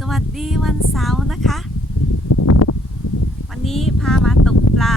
สวัสดีวันเสาร์นะคะ วันนี้พามาตกปลา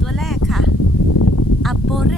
ตัวแรกค่ะอัปโปเร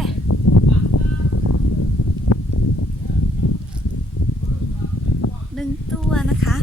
หนึ่งตัวนะคะ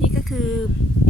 นี่ก็คือ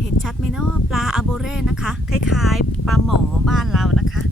เห็นชัดไหมเนาะปลาอัปโปเรนะคะ คล้ายๆปลาหมอบ้านเรานะคะ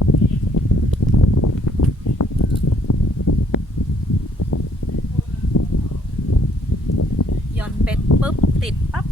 ห ย่อนเบ็ดปุ๊บติดปั๊บ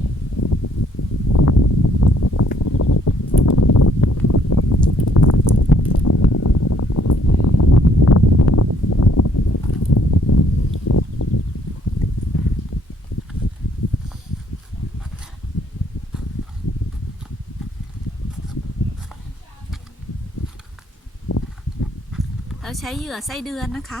ใช้เหยื่อไส้เดือนนะคะ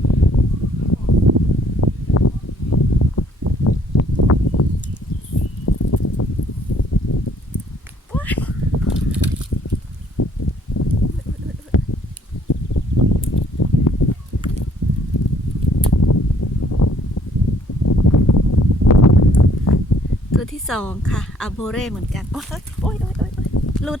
ตัวที่ สองค่ะอัปโปเร่เหมือนกัน โอ๊ยโอ๊ยโอ๊ยโอ๊ยโอ๊ยหลุด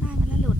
ได้มาแล้วหลุด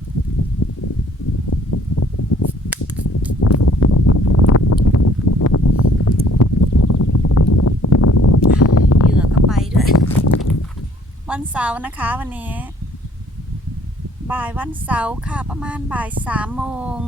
เหยื่อก็ไปด้วย วันเสาร์นะคะวันนี้ บ่ายวันเสาร์ค่ะประมาณบ่ายสามโมง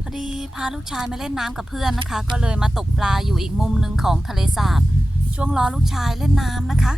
พอดีพาลูกชายมาเล่นน้ำกับเพื่อนนะคะ ก็เลยมาตกปลาอยู่อีกมุมหนึ่งของทะเลสาบ ช่วงรอลูกชายเล่นน้ำนะคะ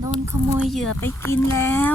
โดนขโมยเหยื่อไปกินแล้ว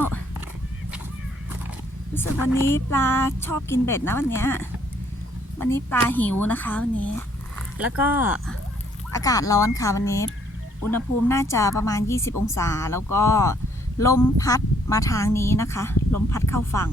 รู้สึกวันนี้ปลา ชอบกินเบ็ดนะวันเนี้ย วันนี้ปลาหิวนะคะวันนี้ แล้วก็อากาศร้อนค่ะวันนี้ อุณหภูมิน่าจะประมาณ 20 องศา แล้วก็ลมพัดมาทางนี้นะคะ ลมพัดเข้าฝั่ง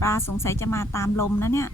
ปลาสงสัยจะมาตามลมนะเนี่ย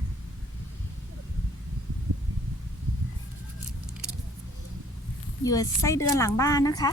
เหยื่อไส้เดือนหลังบ้านนะคะ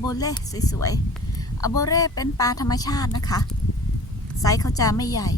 โบเล่สวยๆอโบเล่เป็นปลาธรรมชาตินะคะ ไซส์เขาจะไม่ใหญ่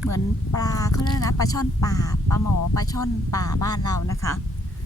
เหมือนปลาเขาเรียกนะปลาช่อนป่าปลาหมอปลาช่อนป่าบ้านเรานะคะ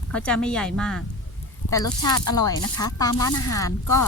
เขาจะไม่ใหญ่มาก แต่รสชาติอร่อยนะคะ ตามร้านอาหารก็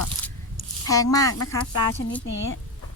แพงมากนะคะ ปลาชนิดนี้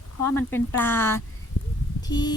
เพราะมันเป็นปลาที่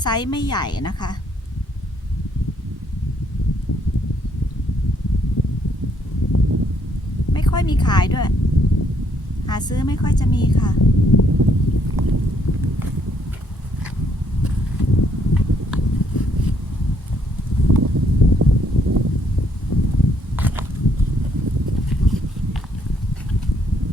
ไซส์ไม่ใหญ่นะคะ ไมีขายด้วย หาซื้อไม่ค่อยจะมีค่ะ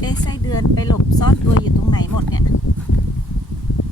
เอ๊ะไส้เดือนไปหลบซ่อนตัวอยู่ตรงไหนหมดเนี่ย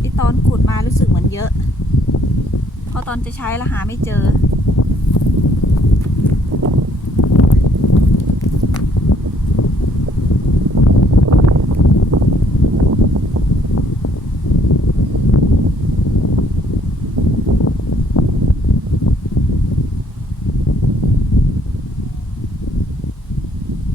ไอตอนขุดมารู้สึกเหมือนเยอะ พอตอนจะใช้แล้วหาไม่เจอ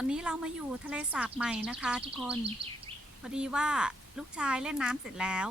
ตอนนี้เรามาอยู่ทะเลสาบใหม่นะคะ ทุกคน พอดีว่าลูกชายเล่นน้ำเสร็จแล้ว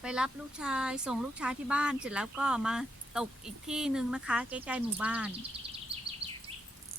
ไปรับลูกชายส่งลูกชายที่บ้านเสร็จแล้วก็มาตกอีกที่หนึ่งนะคะ ใกล้ๆหมู่บ้าน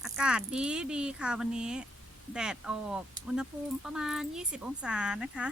อากาศดีดีค่ะวันนี้ แดดออกอุณหภูมิประมาณ 20 องศานะคะ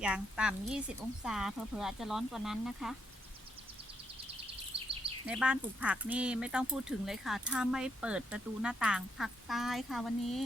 อย่างต่ำ20 องศาเผลอๆจะร้อนกว่านั้นนะคะ ในบ้านปลูกผักนี่ไม่ต้องพูดถึงเลยค่ะ ถ้าไม่เปิดประตูหน้าต่างผักตายค่ะวันนี้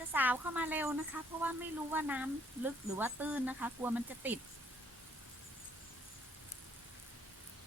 จะสาวเข้ามาเร็วนะคะ เพราะว่าไม่รู้ว่าน้ำลึกหรือว่าตื้นนะคะ กลัวมันจะติด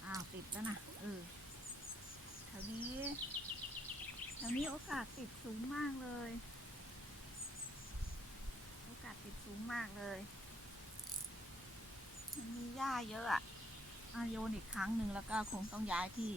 อ้าวติดแล้วนะเออแถวนี้แถวนี้โอกาสติดสูงมากเลย โอกาสติดสูงมากเลยมันมีหญ้าเยอะอะอะโยนอีกครั้งหนึ่งแล้วก็คงต้องย้ายที่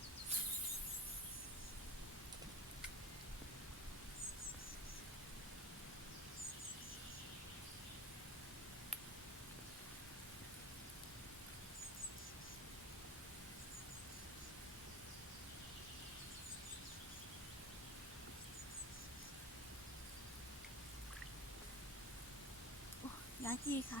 ย้ายที่ค่ะ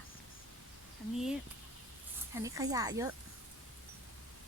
ทางนี้ทางนี้ขยะเยอะ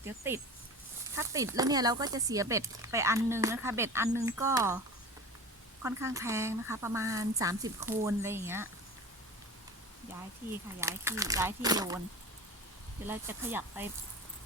เดี๋ยวติด ถ้าติดแล้วเนี่ยเราก็จะเสียเบ็ดไปอันนึงนะคะ เบ็ดอันนึงก็ค่อนข้างแพงนะคะ ประมาณ 30 โคนอะไรอย่างเงี้ย ย้ายที่ค่ะย้ายที่ย้ายที่โยน เดี๋ยวเราจะขยับไป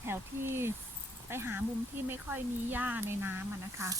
แถวที่ไปหามุมที่ไม่ค่อยมีหญ้าในน้ำอะนะคะ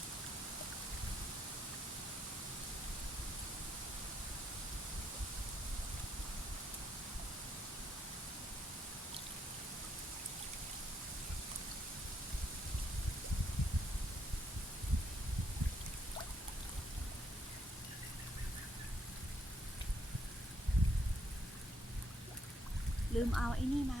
ลืมเอาไอ้นี่มา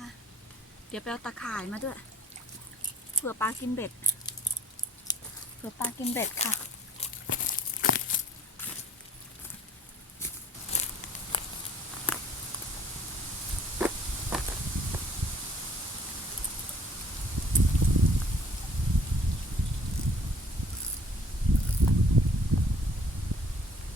เดี๋ยวไปเอาตะข่ายมาด้วย เผื่อปลากินเบ็ด เผื่อปลากินเบ็ดค่ะ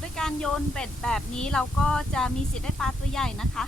ด้วยการโยนเบ็ดแบบนี้เราก็จะมีสิทธิ์ได้ปลาตัวใหญ่นะคะ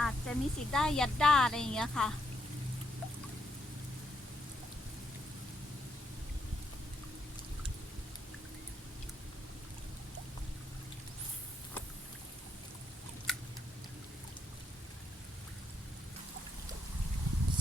อาจจะมีสิทธิ์ได้ยัดด้าอะไรอย่างเงี้ยค่ะ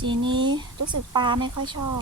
สีนี้รู้สึกปลาไม่ค่อยชอบ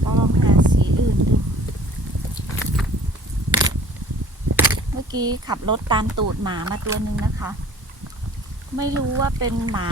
เราลองหาสีอื่นดู เมื่อ กี้ขับรถตามตูดหมามาตัวหนึ่งนะคะ ไม่รู้ว่าเป็นหมา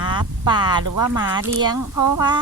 ป่าหรือว่าหมาเลี้ยง เพราะว่า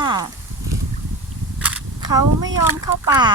เขาไม่ยอมเข้าป่า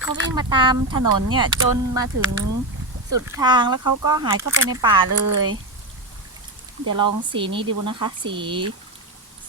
เขาวิ่งมาตามถนนเนี่ยจนมาถึงสุดทางแล้วเขาก็หายเข้าไปในป่าเลย เดี๋ยวลองสีนี้ดูนะคะ สี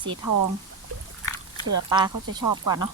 สีทองเผื่อปลาเขาจะชอบกว่าเนาะ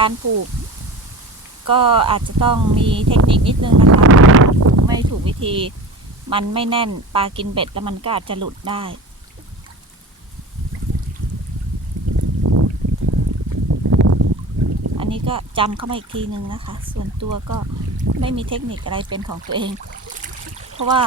การผูก ก็อาจจะต้องมีเทคนิคนิดนึงนะคะผูกไม่ถูกวิธี มันไม่แน่นปลากินเบ็ดแล้วมันก็อาจจะหลุดได้อันนี้ก็จำเข้ามาอีกทีนึงนะคะ ส่วนตัวก็ไม่มีเทคนิคอะไรเป็นของตัวเอง เพราะว่า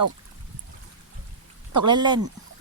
ตก ตกเล่นๆ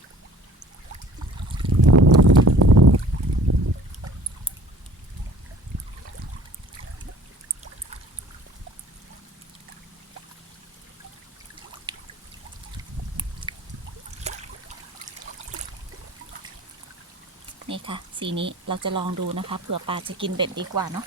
นี่ค่ะ สีนี้เราจะลองดูนะคะเผื่อปลาจะกินเบ็ดดีกว่าเนาะ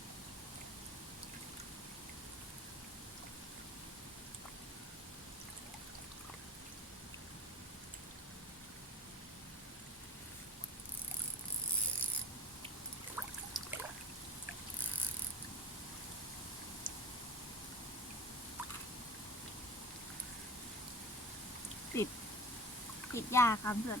ติดยากค่ะเพื่อน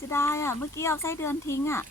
จะได้อะ เมื่อกี้เอาไส้เดือนทิ้งอะ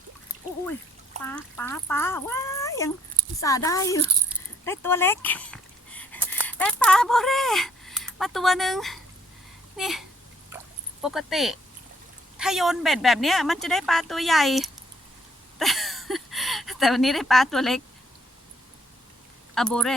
อุ้ยปลาปลาปลาว้ายังอุตส่าห์ได้อยู่ ได้ตัวเล็ก ได้ปลาโบเร่มาตัวหนึ่งนี่ ปกติ ถ้าโยนเบ็ดแบบเนี้ย มันจะได้ปลาตัวใหญ่ แต่วันนี้ได้ปลาตัวเล็กอะโบเร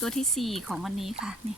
ตัวที่สี่ของวันนี้ค่ะนี่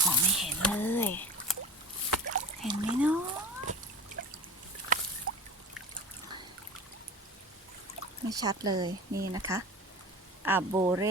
ของไม่เห็นเลย เห็นไหมเนาะไม่ชัดเลยนี่นะคะอะโบเร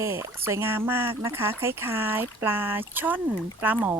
สวยงามมากนะคะ คล้ายๆ ปลาช่อน ปลาหมอ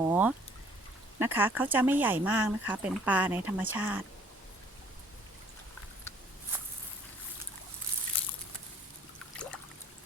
นะคะ เขาจะไม่ใหญ่มากนะคะ เป็นปลาในธรรมชาติ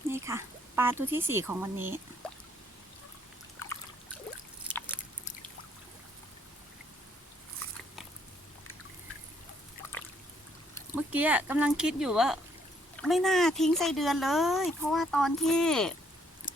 นี่ค่ะ ปลาตัวที่สี่ของวันนี้ เมื่อกี้กำลังคิดอยู่ว่า ไม่น่าทิ้งไส้เดือนเลย เพราะว่าตอนที่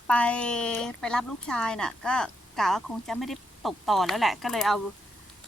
ไปไปรับลูกชายน่ะ ก็กะว่าคงจะไม่ได้ตกต่อแล้วแหละ ก็เลยเอา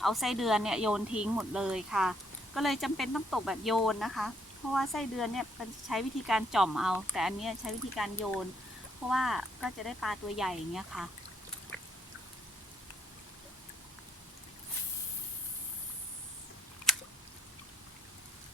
เอาไส้เดือนเนี่ยโยนทิ้งหมดเลยค่ะ ก็เลยจำเป็นต้องตกแบบโยนนะคะ ราะว่าไส้เดือนเนี่ยมันใช้วิธีการจ่อมเอา แต่อันนี้ใช้วิธีการโยน เพราะว่าก็จะได้ปลาตัวใหญ่อย่างเงี้ยค่ะ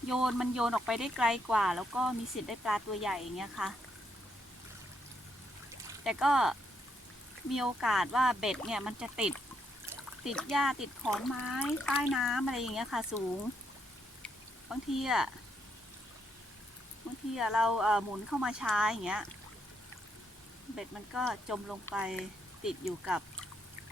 โยนมันโยนออกไปได้ไกลกว่า แล้วก็มีสิทธิ์ได้ปลาตัวใหญ่อย่างเงี้ยค่ะ แต่ก็มีโอกาสว่าเบ็ดเนี่ยมันจะติดติดหญ้าติดขอนไม้ใต้น้ำอะไรอย่างเงี้ยค่ะ สูง บางทีอะางทีเราหมุนเข้ามาช้าอย่างเงี้ย เบ็ดมันก็จมลงไปติดอยู่กับ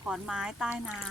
ขอนไม้ใต้น้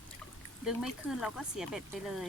ำดึงไม่ขึ้นเราก็เสียเบ็ดไปเลย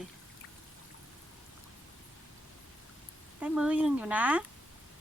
ได้มือหนึ่งอยู่นะ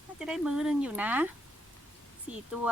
น่าจะได้มือหนึ่งอยู่นะสี่ตัว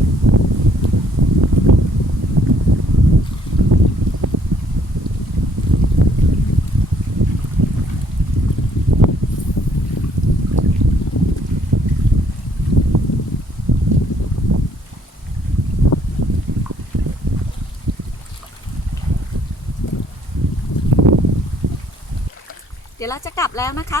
จะกลับแล้วนะคะ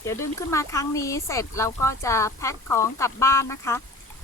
เดี๋ยวดึงขึ้นมาครั้งนี้เสร็จเราก็จะแพ็คของกลับบ้านนะคะ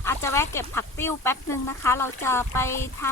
อาจจะแวะเก็บผักติ้วแป๊บหนึ่งนะคะ เราจะไปท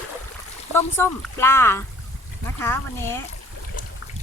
ำต้มส้มปลานะคะ วันนี้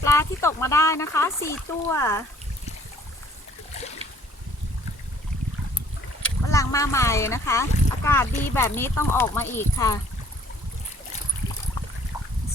ปลาที่ตกมาได้นะคะสี่ตัววันหลังมาใหม่นะคะ อากาศดีแบบนี้ต้องออกมาอีกค่ะ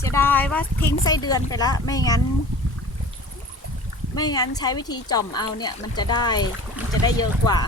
สียดายว่าทิ้งไส้เดือนไปแล้วไม่งั้น ไม่งั้นใช้วิธีจ่อมเอาเนี่ย มันจะได้มันจะได้เยอะกว่า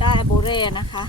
ได้โบเร่นะคะ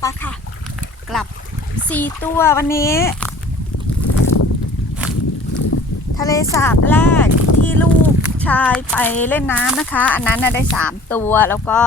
ไปค่ะ กลับ สี่ตัววันนี้ ทะเลสาบแรกที่ลูกชายไปเล่นน้ำนะคะ อันนั้นได้สามตัวแล้วก็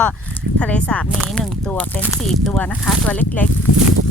ทะเลสาบนี้หนึ่งตัวเป็นสี่ตัวนะคะ ตัวเล็กๆ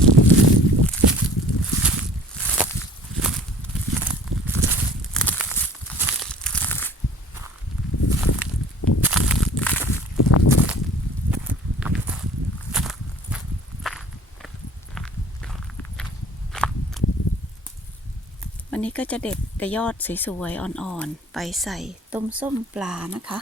ก็จะเด็ดแต่ยอดสวยๆ อ่อนๆ ไปใส่ต้มส้มปลานะคะ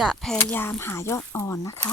จะพยายามหายอดอ่อนนะคะ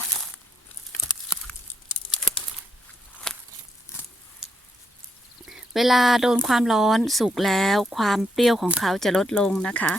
เวลาโดนความร้อนสุกแล้วความเปรี้ยวของเขาจะลดลงนะคะ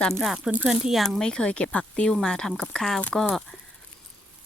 สำหรับเพื่อนๆที่ยังไม่เคยเก็บผักติ้วมาทำกับข้าวก็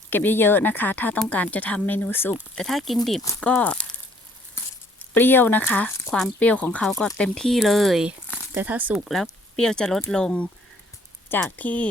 เก็บเยอะๆนะคะ ถ้าต้องการจะทำเมนูสุก แต่ถ้ากินดิบก็ ปรี้ยวนะคะ ความเปรี้ยวของเขาก็เต็มที่เลย แต่ถ้าสุกแล้วเปรี้ยวจะลดลงจากที่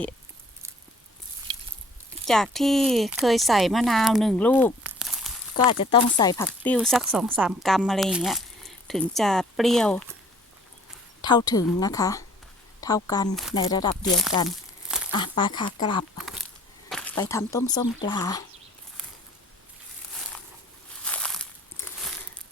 จากที่เคยใส่มะนาวหนึ่งลูก ก็อาจจะต้องใส่ผักติ้วสักสองสามกรัมอะไรอย่างเงี้ยถึงจะเปรี้ยวเท่าถึงนะคะ เท่ากันในระดับเดียวกัน อะปลาคากลับ ไปทำต้มส้มปลา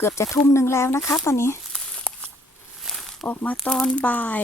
กือบจะทุ่มหนึ่งแล้วนะคะ ตอนนี้ ออกมาตอนบ่าย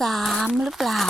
สามหรือเปล่า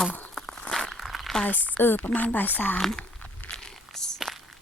บ่ายเออประมาณบ่ายสาม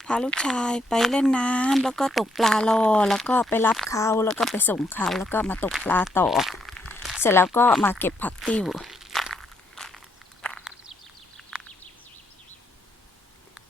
พาลูกชายไปเล่นน้ำแล้วก็ตกปลารอ แล้วก็ไปรับเขาแล้วก็ไปส่งเขาแล้วก็มาตกปลาต่อ เสร็จแล้วก็มาเก็บผักติ้ว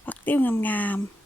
ผักติ้วงามๆ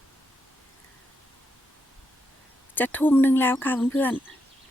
จะทุ่มหนึงแล้วค่ะเพื่อน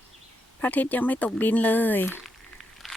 ๆ พระอาทิตย์ยังไม่ตกดินเลย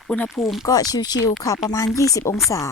อุณหภูมิก็ชิวๆค่ะประมาณ 20 องศา